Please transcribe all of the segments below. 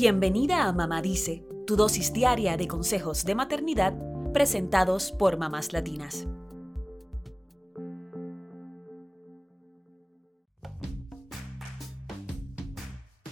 Bienvenida a Mamá Dice, tu dosis diaria de consejos de maternidad presentados por mamás latinas.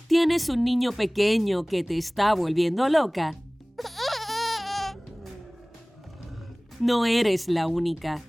¿Tienes un niño pequeño que te está volviendo loca? No eres la única.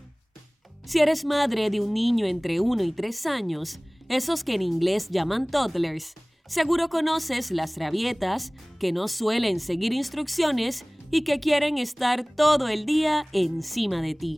Si eres madre de un niño entre 1 y 3 años, esos que en inglés llaman toddlers, seguro conoces las rabietas que no suelen seguir instrucciones y que quieren estar todo el día encima de ti.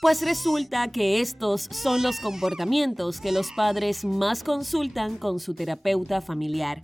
Pues resulta que estos son los comportamientos que los padres más consultan con su terapeuta familiar.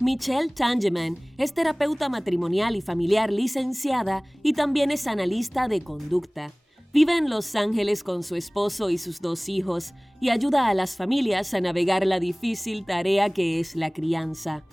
Michelle Tangeman es terapeuta matrimonial y familiar licenciada y también es analista de conducta. Vive en Los Ángeles con su esposo y sus dos hijos y ayuda a las familias a navegar la difícil tarea que es la crianza.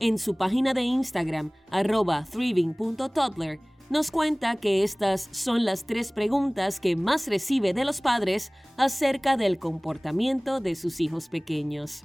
En su página de Instagram, arroba thriving.toddler, nos cuenta que estas son las tres preguntas que más recibe de los padres acerca del comportamiento de sus hijos pequeños.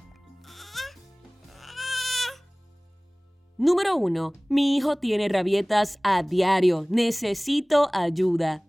Número 1. Mi hijo tiene rabietas a diario. Necesito ayuda.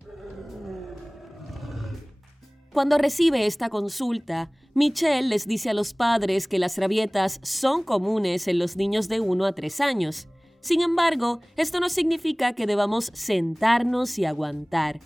Cuando recibe esta consulta, Michelle les dice a los padres que las rabietas son comunes en los niños de 1 a 3 años. Sin embargo, esto no significa que debamos sentarnos y aguantar.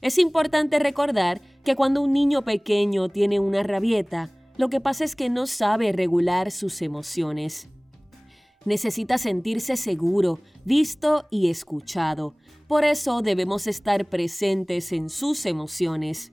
Es importante recordar que cuando un niño pequeño tiene una rabieta, lo que pasa es que no sabe regular sus emociones necesita sentirse seguro, visto y escuchado. Por eso debemos estar presentes en sus emociones.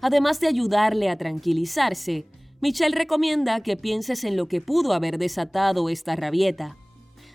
Además de ayudarle a tranquilizarse, Michelle recomienda que pienses en lo que pudo haber desatado esta rabieta.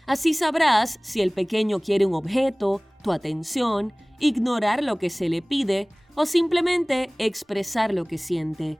Así sabrás si el pequeño quiere un objeto, tu atención, ignorar lo que se le pide o simplemente expresar lo que siente.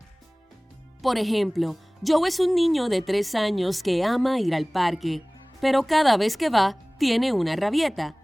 Por ejemplo, Joe es un niño de 3 años que ama ir al parque pero cada vez que va tiene una rabieta.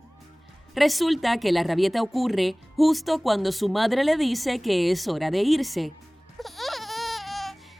Resulta que la rabieta ocurre justo cuando su madre le dice que es hora de irse.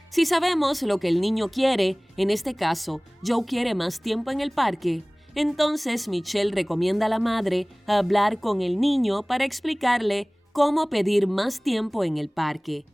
Si sabemos lo que el niño quiere, en este caso, Joe quiere más tiempo en el parque, entonces Michelle recomienda a la madre hablar con el niño para explicarle cómo pedir más tiempo en el parque.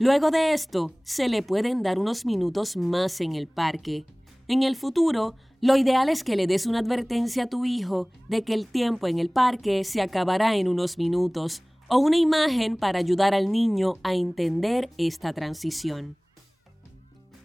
Luego de esto, se le pueden dar unos minutos más en el parque. En el futuro, lo ideal es que le des una advertencia a tu hijo de que el tiempo en el parque se acabará en unos minutos o una imagen para ayudar al niño a entender esta transición.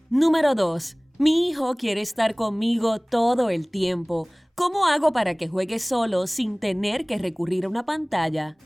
Número 2. Mi hijo quiere estar conmigo todo el tiempo. ¿Cómo hago para que juegue solo sin tener que recurrir a una pantalla?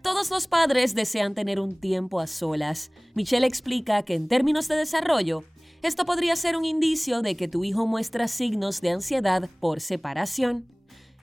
Todos los padres desean tener un tiempo a solas. Michelle explica que en términos de desarrollo, esto podría ser un indicio de que tu hijo muestra signos de ansiedad por separación.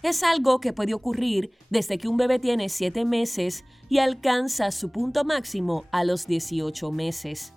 Es algo que puede ocurrir desde que un bebé tiene 7 meses y alcanza su punto máximo a los 18 meses.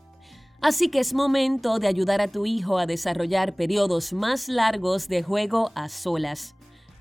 Así que es momento de ayudar a tu hijo a desarrollar periodos más largos de juego a solas.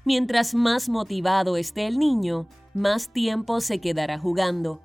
Mientras más motivado esté el niño, más tiempo se quedará jugando.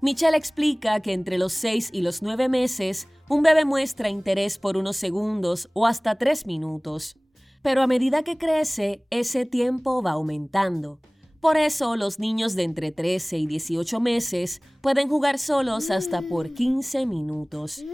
Michelle explica que entre los 6 y los 9 meses, un bebé muestra interés por unos segundos o hasta 3 minutos. Pero a medida que crece, ese tiempo va aumentando. Por eso los niños de entre 13 y 18 meses pueden jugar solos hasta por 15 minutos.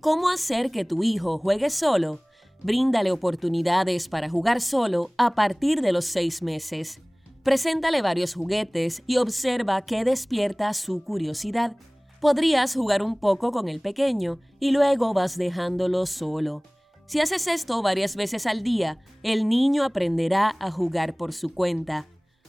¿Cómo hacer que tu hijo juegue solo? Bríndale oportunidades para jugar solo a partir de los 6 meses. Preséntale varios juguetes y observa qué despierta su curiosidad. Podrías jugar un poco con el pequeño y luego vas dejándolo solo. Si haces esto varias veces al día, el niño aprenderá a jugar por su cuenta.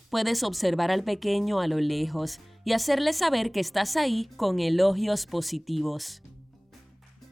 Puedes observar al pequeño a lo lejos y hacerle saber que estás ahí con elogios positivos.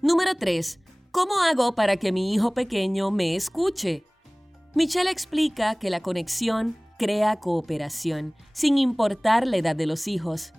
Número 3. ¿Cómo hago para que mi hijo pequeño me escuche? Michelle explica que la conexión crea cooperación, sin importar la edad de los hijos.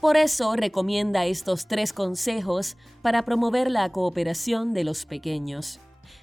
Por eso recomienda estos tres consejos para promover la cooperación de los pequeños.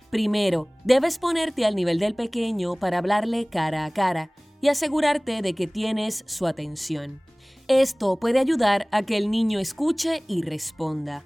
Primero, debes ponerte al nivel del pequeño para hablarle cara a cara y asegurarte de que tienes su atención. Esto puede ayudar a que el niño escuche y responda.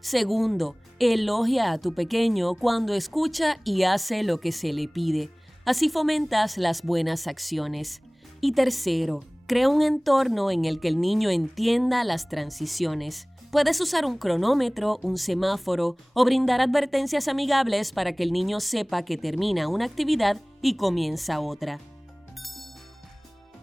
Segundo, elogia a tu pequeño cuando escucha y hace lo que se le pide. Así fomentas las buenas acciones. Y tercero, crea un entorno en el que el niño entienda las transiciones. Puedes usar un cronómetro, un semáforo o brindar advertencias amigables para que el niño sepa que termina una actividad y comienza otra.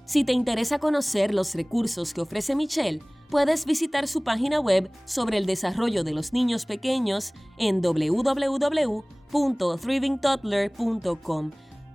Si te interesa conocer los recursos que ofrece Michelle, puedes visitar su página web sobre el desarrollo de los niños pequeños en www.thrivingtoddler.com.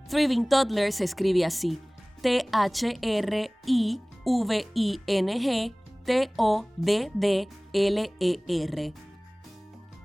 Thriving Toddler se escribe así: T-H-R-I-V-I-N-G-T-O-D-D-L-E-R.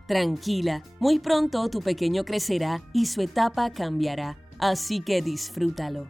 Tranquila, muy pronto tu pequeño crecerá y su etapa cambiará, así que disfrútalo.